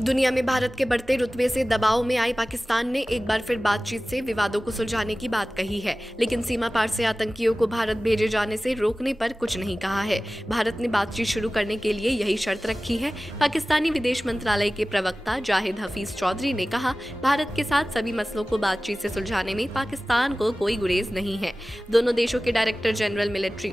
दुनिया में भारत के बढ़ते रुतबे से दबाव में आए पाकिस्तान ने एक बार फिर बातचीत से विवादों को सुलझाने की बात कही है। लेकिन सीमा पार से आतंकियों को भारत भेजे जाने से रोकने पर कुछ नहीं कहा है। भारत ने बातचीत शुरू करने के लिए यही शर्त रखी है। पाकिस्तानी विदेश मंत्रालय के प्रवक्ता जाहिद हफीज चौधरी ने कहा, भारत के साथ सभी मसलों को बातचीत से सुलझाने में पाकिस्तान को कोई गुरेज नहीं है। दोनों देशों के डायरेक्टर जनरल मिलिट्री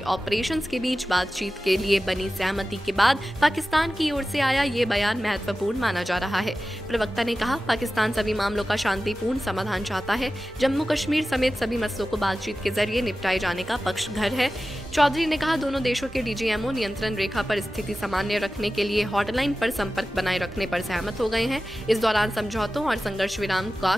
ऑपरेशन के बीच बातचीत के लिए बनी सहमति के बाद पाकिस्तान की ओर से आया ये बयान महत्वपूर्ण माना जा रहा है। प्रवक्ता ने कहा, पाकिस्तान सभी मामलों का शांतिपूर्ण समाधान चाहता है। जम्मू कश्मीर समेत सभी मसलों को बातचीत के ज़रिए निपटाए जाने का पक्ष घर है। चौधरी ने कहा, दोनों देशों के डीजीएमओ नियंत्रण रेखा पर स्थिति सामान्य रखने के लिए हॉटलाइन पर संपर्क बनाए रखने पर सहमत हो गए हैं। इस दौरान समझौतों और संघर्ष विराम का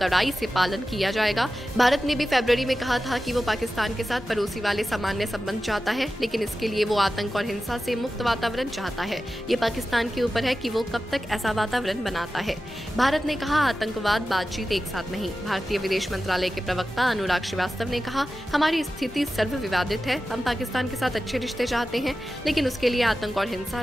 कड़ाई से पालन किया जाएगा। भारत ने भी फरवरी में कहा था कि वो पाकिस्तान के साथ पड़ोसी वाले सामान्य संबंध चाहता है, लेकिन इसके लिए वो आतंक और हिंसा से मुक्त वातावरण चाहता है। ये पाकिस्तान के ऊपर है कि वो कब तक ऐसा वातावरण बनाता है। भारत ने कहा, आतंकवाद, बातचीत एक साथ नहीं। भारतीय विदेश मंत्रालय के प्रवक्ता अनुराग श्रीवास्तव ने कहा, हमारी स्थिति सर्व विवादित है। हम पाकिस्तान के साथ अच्छे रिश्ते चाहते हैं, लेकिन उसके लिए आतंक और हिंसा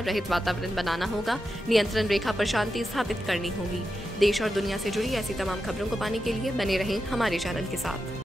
रहित वातावरण बनाना होगा। नियंत्रण रेखा पर शांति स्थापित करनी होगी। देश और दुनिया से जुड़ी ऐसी तमाम खबरों को पाने के लिए बने रहें हमारे चैनल के साथ।